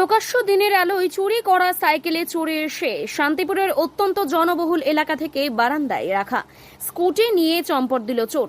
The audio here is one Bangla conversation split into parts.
প্রকাশ্য দিনের আলোয় চুরি করা সাইকেলে চড়ে এসে শান্তিপুরের অত্যন্ত জনবহুল এলাকা থেকে বারান্দায় রাখা স্কুটি নিয়ে চম্পট দিল চোর।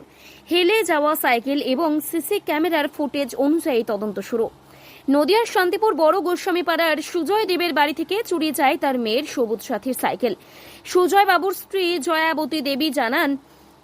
হেলে যাওয়া সাইকেল এবং সিসি ক্যামেরার ফুটেজ অনুযায়ী তদন্ত শুরু। নদিয়ার শান্তিপুর বড় গোস্বামী পাড়ার সুজয় দেবের বাড়ি থেকে চুরি যায় তার মেয়ের সবুজ সাথীর সাইকেল। সুজয় বাবুর স্ত্রী জয়াবতী দেবী জানান,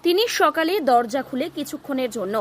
তিনি সকালে দরজা খুলে কিছুক্ষণের জন্য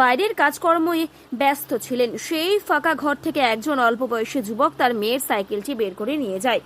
বাইরের কাজকর্মে ব্যস্ত ছিলেন। সেই ফাঁকা ঘর থেকে একজন অল্প বয়সী যুবক তার মেয়ের সাইকেলটি বের করে নিয়ে যায়।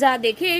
যা দেখে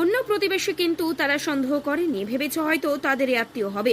অন্য প্রতিবেশী কিন্তু তারা সন্দেহ করেনি। ভেবেছে হয়তো তাদের আত্মীয় হবে।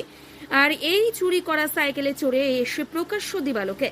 আর এই চুরি করা সাইকেলে চড়ে এসে প্রকাশ্য দিবালোকে।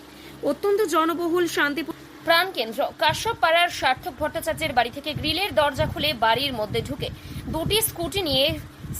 অত্যন্ত জনবহুল শান্তিপুর প্রাণকেন্দ্র। কাশ্যপ পাড়ার সার্থক ভট্টাচার্যের বাড়ি থেকে গ্রিলের দরজা খুলে বাড়ির মধ্যে ঢুকে দুটি স্কুটি নিয়ে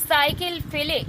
সাইকেল ফেলে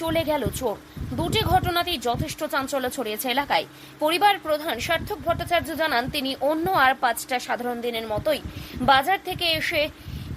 চলে গেল চোর। দুটি ঘটনাতেই যথেষ্ট চাঞ্চল্য ছড়িয়েছে এলাকায়। পরিবার প্রধান সার্থক ভট্টাচার্য জানান, তিনি অন্য আর পাঁচটা সাধারণ দিনের মতোই বাজার থেকে এসে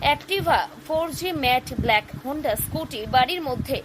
Activa four G matte black Honda scooty বাড়ির মধ্যে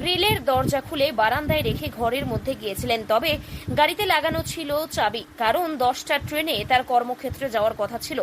গ্রিলের দরজা খুলে বারান্দায় রেখে ঘরের মধ্যে গিয়েছিলেন। তবে গাড়িতে লাগানো ছিল চাবি, কারণ দশটা ট্রেনে তার কর্মক্ষেত্রে যাওয়ার কথা ছিল,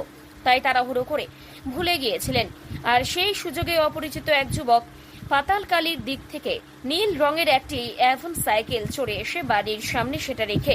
তাই তাড়াহুড়ো করে ভুলে গিয়েছিলেন। আর সেই সুযোগে অপরিচিত এক যুবক পাতালকালির দিক থেকে নীল রঙের একটি অ্যাভন সাইকেল চড়ে এসে বাড়ির সামনে সেটা রেখে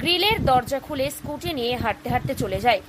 গ্রিলের দরজা খুলে স্কুটি নিয়ে হাঁটতে হাঁটতে চলে যায়।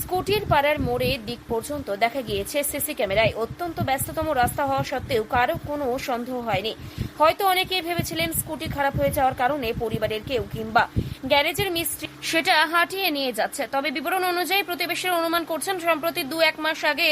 স্কুটির পাড়ার মোড়ে দিক পর্যন্ত দেখা গিয়েছে সিসি ক্যামেরায়। অত্যন্ত ব্যস্ততম রাস্তা হওয়া সত্ত্বেও কারও কোনো সন্দেহ হয়নি। হয়তো অনেকেই ভেবেছিলেন স্কুটি খারাপ হয়ে যাওয়ার কারণে পরিবারের কেউ কিংবা গ্যারেজের মিস্ত্রি সেটা হাঁটিয়ে নিয়ে যাচ্ছে। তবে বিবরণ অনুযায়ী প্রতিবেশীরা অনুমান করছেন, সম্প্রতি দু এক মাস আগে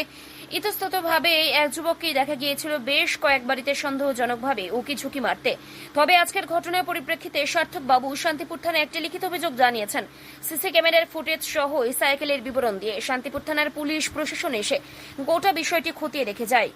ইতস্ততভাবে এক যুবককেই দেখা গিয়েছিল বেশ কয়েক বাড়িতে সন্দেহজনকভাবে উকি ঝুঁকি মারতে। তবে আজকের ঘটনার পরিপ্রেক্ষিতে সার্থক বাবু শান্তিপুর থানায় একটি লিখিত অভিযোগ জানিয়েছেন। সিসি ক্যামেরার ফুটেজ সহ সাইকেলের বিবরণ দিয়ে শান্তিপুর থানার পুলিশ প্রশাসন এসে গোটা বিষয়টি খতিয়ে রেখে যায়।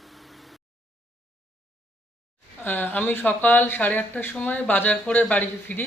আমি সকাল সাড়ে আটটার সময় বাজার করে বাড়ি ফিরি।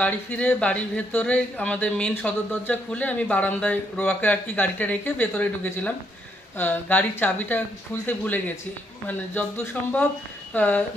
বাড়ি ফিরে বাড়ির ভেতরে আমাদের মেন সদর দরজা খুলে আমি বারান্দায় রোয়াকে আর কি গাড়িটা রেখে ভেতরে ঢুকেছিলাম। গাড়ির চাবিটা খুলতে ভুলে গেছি। মানে যতদূর সম্ভব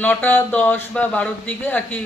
নটা দশ বা বারোর দিকে আর কি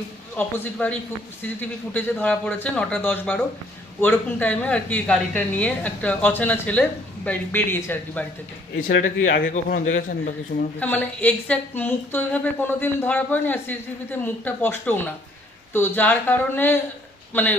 অপোজিট বাড়ি সিসিটিভি ফুটেজে ধরা পড়েছে নটা দশ বারো। ওরকম টাইমে আর কি গাড়িটা নিয়ে একটা অচেনা ছেলে বেরিয়েছে আর কি বাড়ি থেকে। এই ছেলেটা কি আগে কখনো দেখেছেন বা কিছু মনে হ্যাঁ মানে এক্স্যাক্ট মুখ তো ওইভাবে কোনোদিন ধরা পড়েনি আর সিসিটিভিতে মুখটা স্পষ্টও না। তো যার কারণে মানে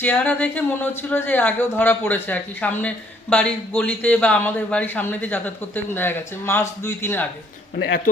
চেহারা দেখে মনে হচ্ছিল যে আগেও ধরা পড়েছে আর কি। সামনে বাড়ির গলিতে বা আমাদের বাড়ির সামনে দিয়ে যাতায়াত করতে দেখা গেছে মাস দুই তিন আগে। মানে এত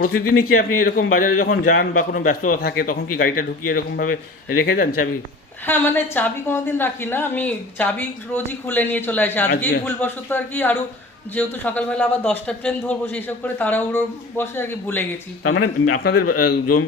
প্রতিদিনই কি আপনি এরকম বাজারে যখন যান বা কোনো ব্যস্ততা থাকে তখন কি গাড়িটা ঢুকিয়ে এরকম ভাবে রেখে যান চাবি? হ্যাঁ মানে চাবি কোনোদিন রাখি না। আমি চাবি রোজই খুলে নিয়ে চলে আসি। আজকেই আজকে? ভুলবশত আর কি আরও যেহেতু সকালবেলা আবার দশটা ট্রেন ধরবো সেই সব করে তাড়াহুড়ো বসে আর কি ভুলে গেছি। তার মানে আপনাদের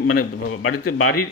মানে বাড়িতে বাড়ির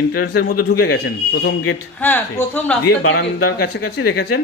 এন্ট্রান্সের মধ্যে ঢুকে গেছেন? প্রথম গেট হ্যাঁ প্রথম রাস্তা দিয়ে বারান্দার কাছে কাছে রেখেছেন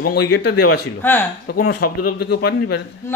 এবং ওই গেটটা দেওয়া ছিল। হ্যাঁ। তো কোনো শব্দ টব্দ কেউ পাননি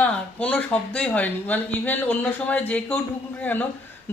না কোনো শব্দই হয়নি। মানে ইভেন অন্য সময় যে কেউ ঢুকুক না কেন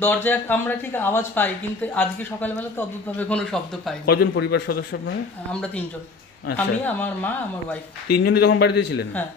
দরজায় আমরা ঠিক আওয়াজ পাই কিন্তু আজকে সকালবেলা তো অদ্ভুতভাবে কোনো শব্দ পাই কজন পরিবার সদস্য আপনারা আমরা তিনজন। আচ্ছা। আমি আমার মা আমার ওয়াইফ তিনজনই তখন বাড়িতে ছিলেন? হ্যাঁ।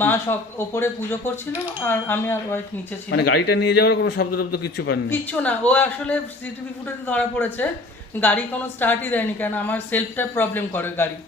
মা সব ওপরে পুজো করছিল আর আমি আর ওয়াইফ নিচে ছিল মানে গাড়িটা নিয়ে যাওয়ার কোনো শব্দ টব্দ কিচ্ছু পাননি? কিচ্ছু না। ও আসলে সিসিটিভি ফুটেজে ধরা পড়েছে। গাড়ি কোনো স্টার্টই দেয়নি কেন? আমার সেলফটা প্রবলেম করে গাড়ি।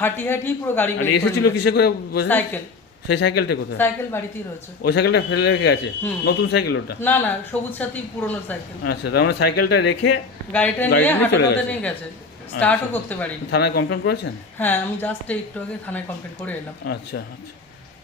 হাঁটি হাঁটি পুরো গাড়ি আর এসেছিল কিসে করে সাইকেল। সেই সাইকেলটা কোথায়? সাইকেল বাড়িতেই রয়েছে। ওই সাইকেলটা ফেলে রেখে গেছে? নতুন সাইকেল ওটা? না না সবুজ সাথী পুরনো সাইকেল। আচ্ছা তার মানে সাইকেলটা রেখে গাড়িটা নিয়ে নিয়ে হাঁটা চলে পথে গেছে। নিয়ে গেছে। স্টার্টও করতে পারিনি। থানায় কমপ্লেন করেছেন? হ্যাঁ আমি জাস্ট একটু আগে থানায় কমপ্লেন করে এলাম। আচ্ছা আচ্ছা।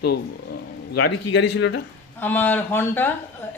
তো গাড়ি কি গাড়ি ছিল ওটা? আমার Honda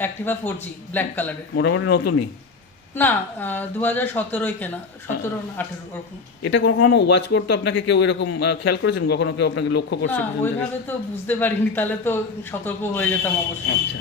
Activa four G black কালারের মোটামুটি নতুনই? না দু হাজার সতেরোই কেনা সতেরো না আঠেরো ওরকম। এটা কোনো কখনো ওয়াচ করতো আপনাকে কেউ এরকম খেয়াল করেছেন? কখনো কেউ আপনাকে লক্ষ্য করছে ওইভাবে তো বুঝতে পারিনি তাহলে তো সতর্ক হয়ে যেতাম অবশ্যই। আচ্ছা।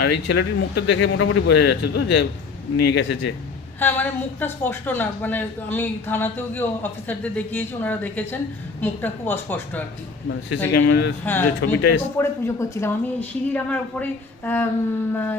আর এই ছেলেটির মুখটা দেখে মোটামুটি বোঝা যাচ্ছে তো যে নিয়ে গেছে যে। হ্যাঁ মানে মুখটা স্পষ্ট না। মানে আমি থানাতেও গিয়ে অফিসারদের দেখিয়েছি ওনারা দেখেছেন মুখটা খুব অস্পষ্ট আর কি। মানে সিসি ক্যামেরার হ্যাঁ, যে ছবিটা এস- ওপরে পুজো করছিলাম। আমি এই সিঁড়ির আমার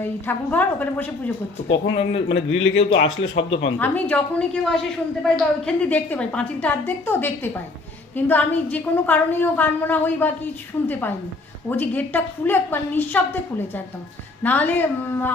এই ঠাকুর ঘর ওখানে বসে পুজো করছি। কখন মানে গ্রিলে কেউ তো আসলে শব্দ পান আমি যখনই কেউ আসে শুনতে পাই বা ওইখান দিয়ে দেখতে পাই পাঁচিলটা অর্ধেক তো দেখতে পাই। কিন্তু আমি যে কোনো কারণেই হোক আনমনা হই বা কি শুনতে পাইনি। ও যে গেটটা খুলে মানে নিঃশব্দে খুলেছে একদম। নাহলে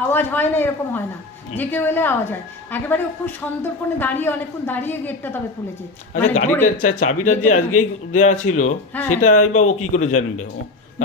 আওয়াজ হয় না এরকম হয় না। যে কেউ এলে আওয়াজ হয়। একেবারে খুব সন্তর্পণে দাঁড়িয়ে অনেকক্ষণ দাঁড়িয়ে গেটটা তবে খুলেছে। আচ্ছা মানে গাড়িটার চাবিটা যে আজকেই দেওয়া ছিল হ্যাঁ। সেটা বা ও কি করে জানবে?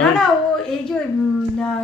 না না ও এই যে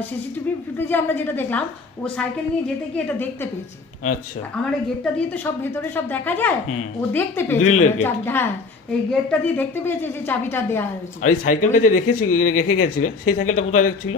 সিসিটিভি ফুটেজে আমরা যেটা দেখলাম ও সাইকেল নিয়ে যেতে গিয়ে এটা দেখতে পেয়েছে। আচ্ছা। আমার এই গেটটা দিয়ে তো সব ভেতরে সব দেখা যায় ও দেখতে পেয়েছে। মানে। চাবিটা হ্যাঁ এই গেটটা দিয়ে দেখতে পেয়েছে যে চাবিটা দেওয়া হয়েছে। আর এই সাইকেলটা যে রেখেছি রেখে গেছিল সেই সাইকেলটা কোথায় রেখেছিল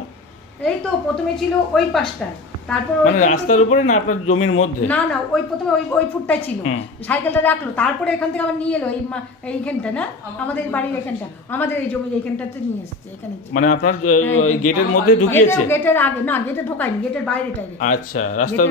এই তো প্রথমে ছিল ওই পাশটায় তারপর মানে রাস্তার উপরে না আপনার জমির মধ্যে? না না ওই প্রথমে ওই ওই ফুটটাই ছিল। সাইকেলটা রাখল তারপরে এখান থেকে আবার নিয়ে এলো এই এইখানটা না? আমাদের বাড়ির এখানটা আমাদের এই জমির এইখানটাতে নিয়ে এসছে এখানে। মানে আপনার হ্যাঁ, গেটের মধ্যে ঢুকিয়েছে? গেটের- আগে না গেটে ঢোকায়নি গেটের বাইরেটাই রেখেছে। আচ্ছা রাস্তার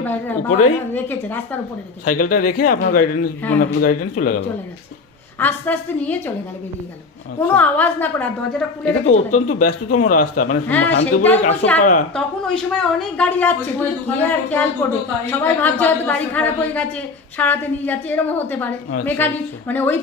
রেখেছে রাস্তার উপরে রেখেছে। সাইকেলটা রেখে আপনার গাড়িটা হ্যাঁ। মানে আপনার গাড়িটা চলে গেল। চলে গেছে। আস্তে আস্তে নিয়ে চলে গেল বেরিয়ে গেল। কোনো আওয়াজ না করে আর দরজাটা খুলে এটা তো অত্যন্ত ব্যস্ততম রাস্তা মানে হ্যাঁ শান্তিপুরের কাশপাড়া তখন ওই সময় অনেক গাড়ি যাচ্ছে তুমি দোকানে আর খেয়াল করবে সবাই ভাবছে হয়তো গাড়ি খারাপ হয়ে গেছে সারাতে নিয়ে যাচ্ছে এরকম হতে পারে। আচ্ছা, মেকানিক আচ্ছা। মানে ওই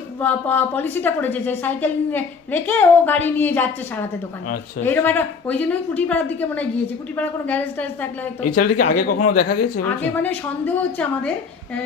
পলিসিটা করেছে যে সাইকেল নিয়ে- রেখে ও গাড়ি নিয়ে যাচ্ছে সারাতে দোকানে। আচ্ছা, এইরকম একটা ওই জন্যই কুটিপাড়ার দিকে মনে হয় গিয়েছে। কুটিপাড়া কোনো গ্যারেজ ট্যারেজ থাকলে হয়তো এই ছেলেটিকে আগে কখনো দেখা গেছে আগে মানে সন্দেহ হচ্ছে আমাদের আহ,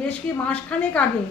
বেশ কি মাসখানেক আগে।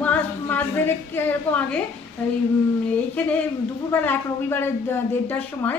মাস মাস দেড়েক এরকম আগে এই এইখানে দুপুরবেলা এক রবিবারের দেড়টার সময়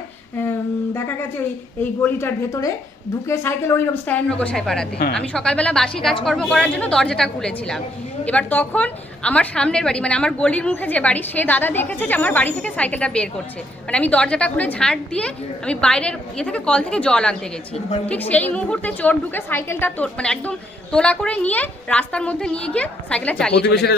দেখা গেছে এই এই গলিটার ভেতরে ঢুকে সাইকেল ওইরকম স্ট্যান্ড গোসাই পাড়াতে। হ্যাঁ। আমি সকালবেলা বাসি কাজকর্ম করার জন্য দরজাটা খুলেছিলাম। এবার তখন আমার সামনের বাড়ি মানে আমার গলির মুখে যে বাড়ি সে দাদা দেখেছে যে আমার বাড়ি থেকে সাইকেলটা বের করছে। মানে আমি দরজাটা খুলে ঝাঁট দিয়ে আমি বাইরের ইয়ে থেকে কল থেকে জল আনতে গেছি। ঠিক সেই মুহূর্তে চোর ঢুকে সাইকেলটা মানে একদম তোলা করে নিয়ে রাস্তার মধ্যে নিয়ে গিয়ে সাইকেলটা চালিয়ে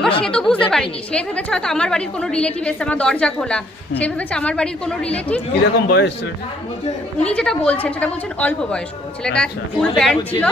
এবার সে তো বুঝতে পারিনি। সে ভেবেছে হয়তো আমার বাড়ির কোনো রিলেটিভ এসে আমার দরজা খোলা। সে ভেবেছে আমার বাড়ির কোনো রিলেটিভ কীরকম বয়স? উনি যেটা বলছেন সেটা বলছেন অল্প বয়স্ক ছেলেটা আচ্ছা। ফুল প্যান্ট ছিল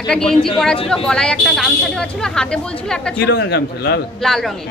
একটা গেঞ্জি পরা ছিল গলায় একটা গামছা দেওয়া ছিল হাতে বলছিল একটা কি রঙের গামছা? লাল? লাল রঙের।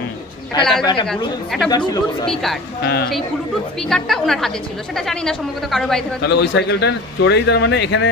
একটা লাল রঙের একটা ব্লুটুথ স্পিকার হ্যাঁ। সেই ব্লুটুথ স্পিকারটা ওনার হাতে ছিল। সেটা জানি না সম্ভবত কারোর বাড়ি থেকে তাহলে ওই সাইকেলটা চড়েই তার মানে এখানে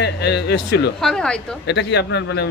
এসছিল? হবে হয়তো। এটা কি আপনার মানে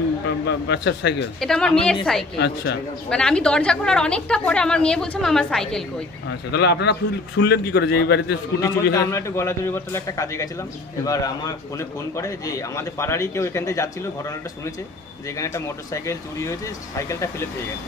বাচ্চার সাইকেল এটা আমার মেয়ের সাইকেল আচ্ছা। মানে আমি দরজা খোলার অনেকটা পরে আমার মেয়ে বলছে আমার সাইকেল কই? আচ্ছা তাহলে আপনারা শুনলেন কি করে যে এই বাড়িতে স্কুটি চুরি হয় আমরা একটু গলা চুরি করতে একটা কাজে গেছিলাম। এবার আমার ফোনে ফোন করে যে আমাদের পাড়ারই কেউ এখান থেকে যাচ্ছিল ঘটনাটা শুনেছে যে এখানে একটা মোটর সাইকেল চুরি হয়েছে সাইকেলটা ফেলে পেয়ে গেছে।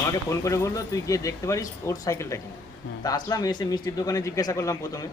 আমাকে ফোন করে বলল তুই গিয়ে দেখতে পারিস ওর সাইকেলটা কিনা। তা আসলাম এসে মিষ্টির দোকানে জিজ্ঞাসা করলাম প্রথমে।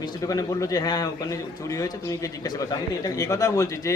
মিষ্টির দোকানে বলল যে হ্যাঁ হ্যাঁ ওখানে চুরি হয়েছে তুমি গিয়ে জিজ্ঞাসা করছ আমি তো এটা একথা কথা বলছি যে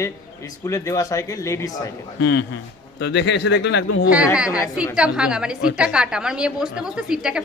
স্কুলে দেওয়া সাইকেল লেডিস সাইকেল। হুম হুম। তো দেখে এসে দেখলেন একদম হুবহু। হ্যাঁ হ্যাঁ হ্যাঁ একদম, সিটটা ভাঙা মানে সিটটা কাটা। আমার মেয়ে বসতে বসতে সিটটাকে